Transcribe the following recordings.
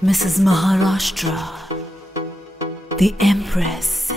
Mrs. Maharashtra, the Empress.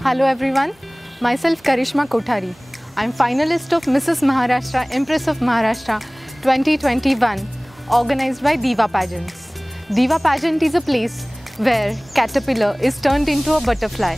Hello everyone, myself Karishma Kothari. I'm finalist of Mrs. Maharashtra Empress of Maharashtra 2021 organized by Diva Pageants. Diva Pageant is a place where caterpillar is turned into a butterfly.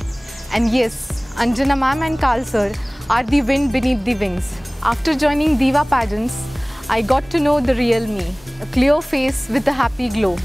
And yes, Anjana ma'am and Karl sir are the wind beneath the wings. After joining Diva Pageants, I got to know the real me. A clear face with a happy glow.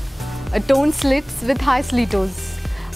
A toned slits with high slitos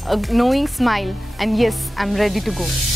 a knowing smile, and yes, I'm ready to go.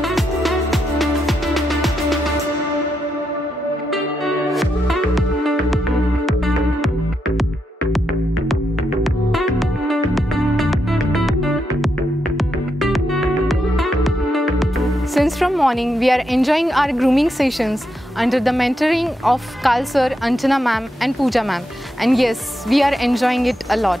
Morning, we are enjoying our grooming sessions under the mentoring of Karl sir, Anjana ma'am and Pooja ma'am. And yes, we are enjoying it a lot.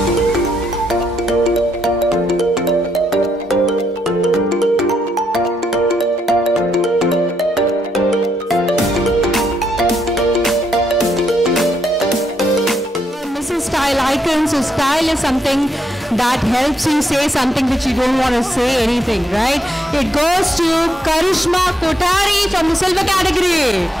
Is something that helps you say something which you don't want to say anything, right? It goes to Karishma Kothari from the silver category.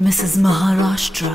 Mrs. Maharashtra,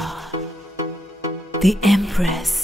the Empress.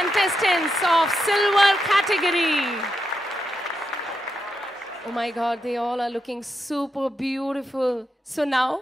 Contestants of silver category. Oh my god, they all are looking super beautiful. So now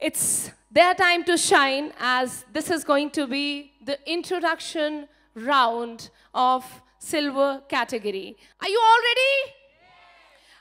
it's their time to shine as this is going to be the introduction round of silver category. Are you all ready?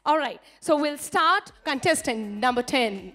All right, so we'll start contestant number 10.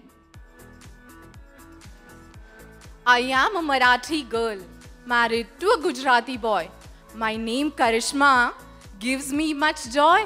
I am a Marathi girl married to a Gujarati boy. My name Karishma gives me much joy.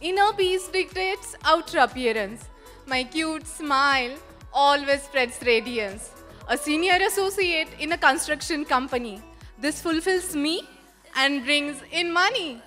Inner peace dictates outer appearance. My cute smile always spreads radiance. A senior associate in a construction company. This fulfills me and brings in money.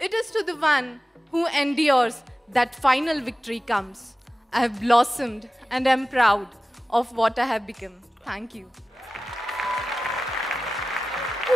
It is to the one who endures that final victory comes. I have blossomed and am proud of what I have become. Thank you.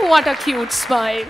What a cute smile.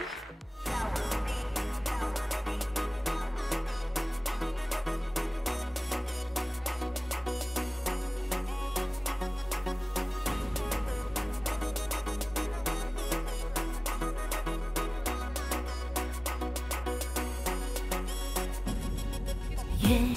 Yeah,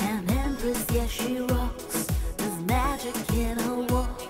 an empress, yeah, she magic in her walk.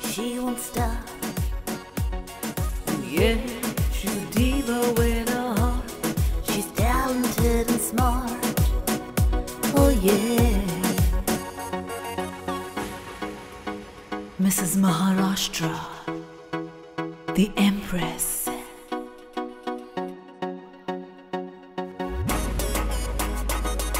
She won't stop. Yeah,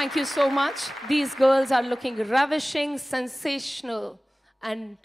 Thank you so much. These girls are looking ravishing, sensational, and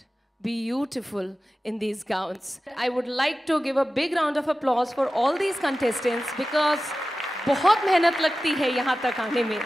beautiful in these gowns. I would like to give a big round of applause for all these contestants because बहुत मेहनत लगती है यहाँ तक आने में.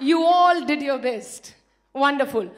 You all did your best. Wonderful.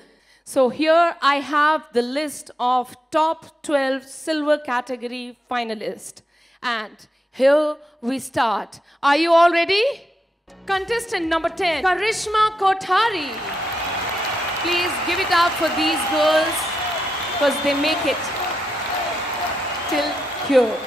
So here I have the list of top 12 silver category finalists. And here we start. Are you all ready? Contestant number 10, Karishma Kothari. Please give it up for these girls because they make it till here.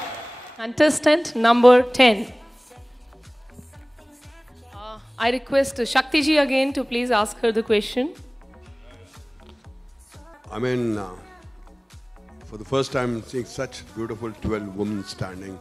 Contestant number 10. Uh, I request Shakti ji again to please ask her the question. I mean, uh, for the first time, seeing such beautiful 12 women standing,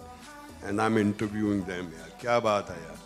and I am interviewing them यार। क्या बात है यार।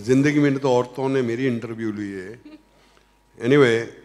ज़िंदगी में तो औरतों ने मेरी इंटरव्यू ली है। एनीवे anyway,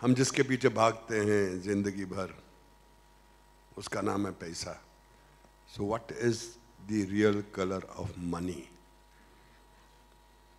हम जिसके पीछे भागते हैं ज़िंदगी भर उसका नाम है पैसा। So what is the real colour of money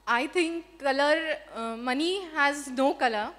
I think colour money has no colour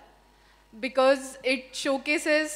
because it showcases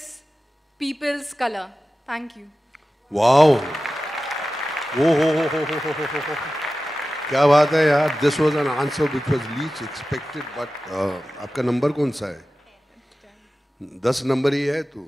people's colour thank you wow हो ho, ho. क्या बात है यार this was an answer which was least expected but आपका नंबर कौन सा है? दस नंबर ही है तू।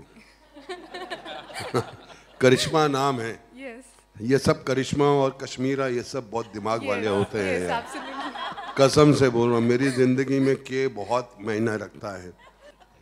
करिश्मा नाम है। Yes. ये सब करिश्मा और कश्मीरा ये सब बहुत दिमाग वाले होते हैं Yes, यार। कसम से बोल रहा हूँ मेरी ज़िंदगी में के बहुत मायने रखता है।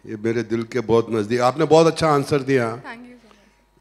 ये मेरे दिल के बहुत नज़दीक आपने बहुत अच्छा आंसर दिया.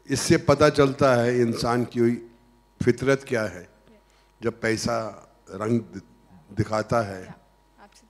इससे पता चलता है इंसान की फितरत क्या है? जब पैसा रंग दिखाता है।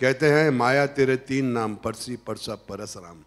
कहते हैं माया तेरे तीन नाम परसी परसा परस राम।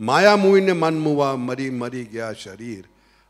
माया मुई ने मन मुआ मरी मरी गया शरीर।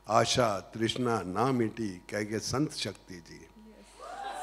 आशा तृष्णा ना मिटी कह गए संत शक्ति जी।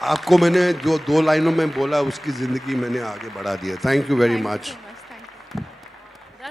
आपको मैंने जो दो लाइनों में बोला उसकी ज़िंदगी मैंने आगे बढ़ा दिया thank you very much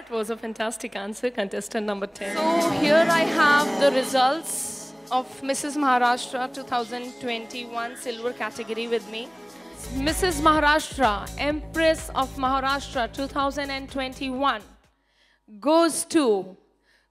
That was a fantastic answer, contestant number 10. So here I have the results of Mrs. Maharashtra 2021 silver category with me. Mrs. Maharashtra, Empress of Maharashtra 2021 goes to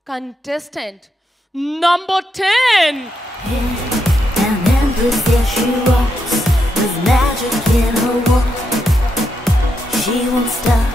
contestant number 10. An empress, yeah, she rocks. There's magic in her walk. She won't stop.